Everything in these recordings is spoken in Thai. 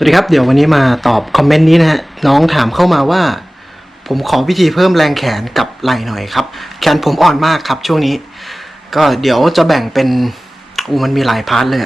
สวัสดีครับ เดี๋ยววันนี้มาตอบคอมเมนต์นี้นะฮะน้องถามเข้ามาว่า ผมขอวิธีเพิ่มแรงแขนกับไหล่หน่อยครับ แขนผมอ่อนมากครับช่วงนี้ ก็เดี๋ยวจะแบ่งเป็นอูมันมีหลายพาร์ทเลย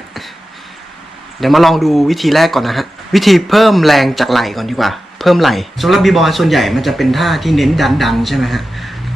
เดี๋ยวมาลองดูวิธีแรกก่อนนะฮะวิธีเพิ่มแรงจากไหล่ก่อนดีกว่า เพิ่มไหล่สำหรับบีบอยส่วนใหญ่มันจะเป็นท่าที่เน้นดันดันใช่ไหมฮะ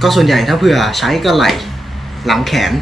ก็ส่วนใหญ่ถ้าเผื่อใช้ก็ไหล่หลังแขน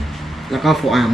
แล้วก็โฟอาร์ม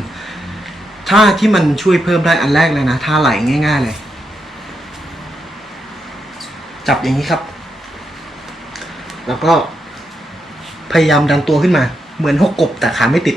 ท่าที่มันช่วยเพิ่มได้อันแรกเลยนะท่าไหล่ง่าย ๆ เลย จับอย่างนี้ครับ แล้วก็พยายามดันตัวขึ้นมา เหมือนหกกบแต่ขาไม่ติด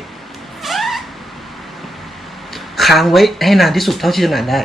ค้างไว้ให้นานที่สุดเท่าที่จะนานได้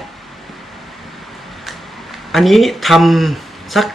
อันนี้ทำสัก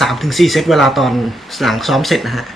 สามถึงสี่เซตเวลาตอนหลังซ้อมเสร็จนะฮะ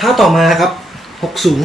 ถ้าต่อมาครับหกสูง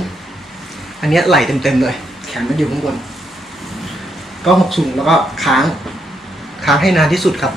อันนี้ไหลเต็มๆเลย แขนมันอยู่ข้างบน ก็หกสูงแล้วก็ค้าง ค้างให้นานที่สุดครับ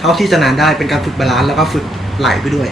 เท่าที่จะนานได้เป็นการฝึกบาลานซ์แล้วก็ฝึกไหลไปด้วย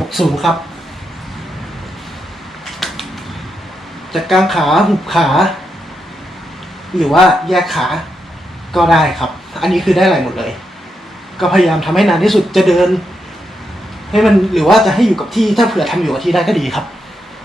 หกสูงครับ จากกางขาหุบขา หรือว่าแยกขาก็ได้ครับ อันนี้คือได้ไหลหมดเลย ก็พยายามทำให้นานที่สุดจะเดิน ให้มันหรือว่าจะให้อยู่กับที่ถ้าเผื่อทำอยู่กับที่ได้ก็ดีครับ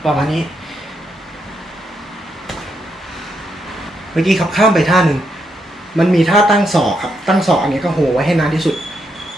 ประมาณนี้เมื่อกี้ขับข้ามไปท่าหนึ่ง มันมีท่าตั้งศอกครับ ตั้งศอกอันนี้ก็โหไว้ให้นานที่สุด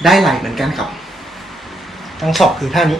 ได้ไหลเหมือนกันครับ ตั้งศอกคือท่านี้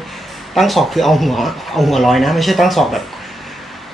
ตั้งศอกคือเอาหัว เอาหัวลอยนะ ไม่ใช่ตั้งศอกแบบ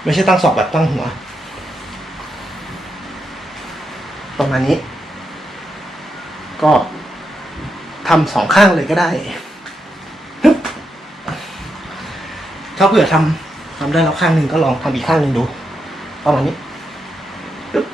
ไม่ใช่ตั้งศอกแบบตั้งหัว ประมาณนี้ ก็ทำสองข้างเลยก็ได้ถ้าเผื่อทำทำได้แล้วข้างหนึ่งก็ลองทำอีกข้างหนึ่งดูประมาณนี้ฮึบ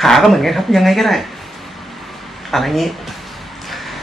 ขาก็เหมือนกันครับ ยังไงก็ได้ อะไรงี้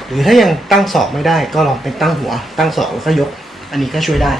หรือถ้ายังตั้งศอกไม่ได้ ก็ลองเป็นตั้งหัว ตั้งศอกแล้วก็ยก อันนี้ก็ช่วยได้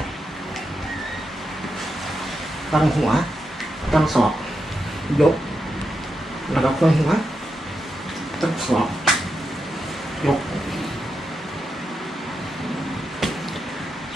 ตั้งหัว ตั้งศอก ยก แล้วก็ตั้งหัว ตั้งศอก ยก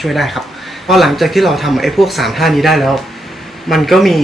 ช่วยได้ครับเพราะหลังจากที่เราทำไอ้พวกสามท่านี้ได้แล้ว มันก็มี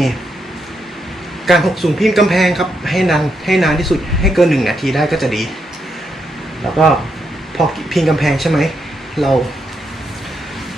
การหกสูงพิงกำแพงครับ ให้นานให้นานที่สุดให้เกินหนึ่งนาทีได้ก็จะดี แล้วก็ พอพิงกำแพงใช่ไหม เรา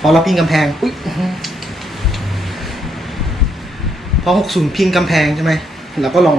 พอเราพิงกำแพงอุ้ยพอหกสูงพิงกำแพงใช่ไหมเราก็ลอง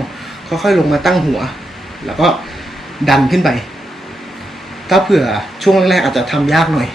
ค่อยๆลงมาตั้งหัว แล้วก็ดันขึ้นไป ถ้าเผื่อช่วงแรกๆอาจจะทำยากหน่อย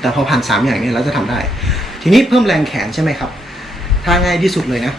แต่พอผ่านสามอย่างนี้เราจะทำได้ ทีนี้เพิ่มแรงแขนใช่ไหมครับถ้าง่ายที่สุดเลยนะ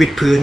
วิดพื้น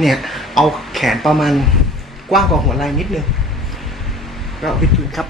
เนี่ย เอาแขนประมาณกว้างกว่าหัวไหล่นิดนึงก็วิดพื้นครับ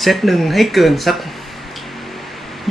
เซตหนึ่งให้เกินสัก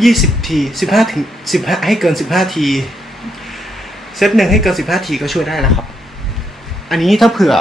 ยี่สิบทีสิบห้าถึงสิบห้าให้เกินสิบห้าที เซตหนึ่งให้เกินสิบห้าทีก็ช่วยได้แล้วครับ อันนี้ถ้าเผื่อ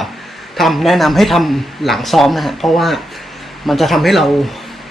ทำแนะนำให้ทำหลังซ้อมนะฮะ เพราะว่ามันจะทำให้เรา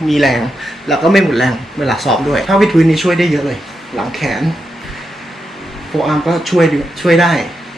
มีแรง แล้วก็ไม่หมดแรงเวลาซ้อมด้วย ถ้าวิดพื้นนี้ช่วยได้เยอะเลย หลังแขน โฟอาร์มก็ช่วยช่วยได้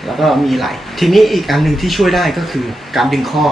แล้วก็มีไหลทีนี้อีกอันหนึ่งที่ช่วยได้ก็คือการดึงข้อ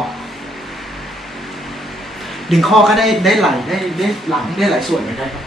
ดึงข้อก็ได้ได้ไหลได้ได้หลังได้หลายส่วนเหมือนกันครับ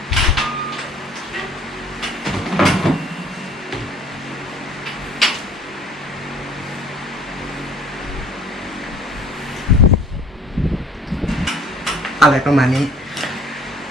อะไรประมาณนี้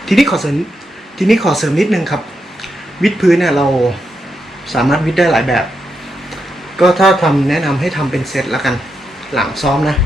ทีนี้ขอเสริมทีนี้ขอเสริมนิดนึงครับ วิดพื้นเนี่ยเรา สามารถวิดได้หลายแบบ ก็ถ้าทำแนะนำให้ทำเป็นเซตละกันหลังซ้อมนะ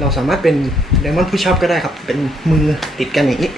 เราสามารถเป็นไดมอนด์พุชอัพก็ได้ครับ เป็นมือติดกันอย่างนี้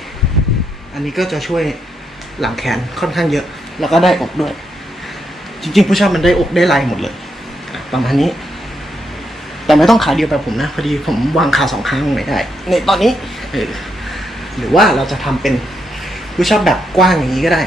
อันนี้ก็จะช่วยหลังแขนค่อนข้างเยอะ แล้วก็ได้อกด้วย จริงๆพุชอัพมันได้อกได้ไหลหมดเลยประมาณนี้ แต่ไม่ต้องขาเดียวแบบผมนะ พอดีผมวางขาสองข้างไม่ได้ ในตอนนี้ เออ หรือว่าเราจะทำเป็นพุชอัพแบบกว้างอย่างนี้ก็ได้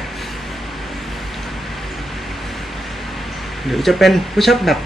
หรือจะเป็นพุชอัพแบบ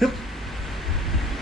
ฮึบ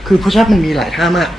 คือพุชอัพมันมีหลายท่ามาก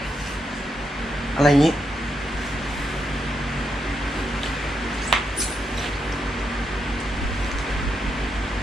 อะไรอย่างนี้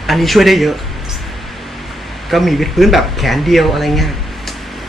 อันนี้ช่วยได้เยอะ ก็มีวิดพื้นแบบแขนเดียวอะไรเงี้ย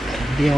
แขนเดียว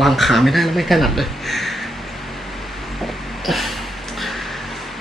วางขาไม่ได้แล้วไม่ถนัดเลยป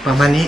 ประมาณนี้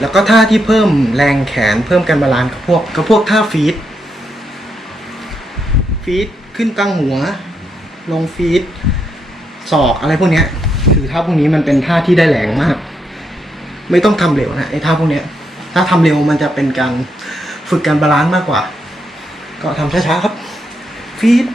แล้วก็ท่าที่เพิ่มแรงแขนเพิ่มการบาลานซ์กับพวกกับพวกท่าฟีดฟีดขึ้นตั้งหัว ลงฟีดศอกอะไรพวกเนี้ย คือท่าพวกนี้มันเป็นท่าที่ได้แรงมาก ไม่ต้องทำเร็วนะไอ้ท่าพวกเนี้ย ถ้าทำเร็วมันจะเป็นการฝึกการบาลานซ์มากกว่า ก็ทำช้าๆครับ ฟีด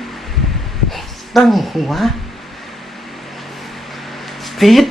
ตั้งหัว ฟีด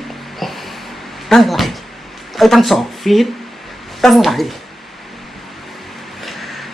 ตั้งไหลเอ้ยตั้งศอกฟีด ตั้งไหล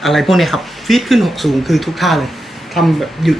อะไรพวกนี้ครับ ฟีดขึ้นหกสูงคือทุกท่าเลยทำแบบหยุด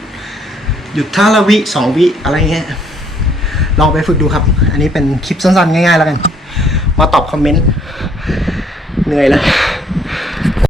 หยุดท่าละวิสองวิอะไรเงี้ยลองไปฝึกดูครับ อันนี้เป็นคลิปสั้นๆ ง่ายๆแล้วกัน มาตอบคอมเมนต์ เหนื่อยแล้ว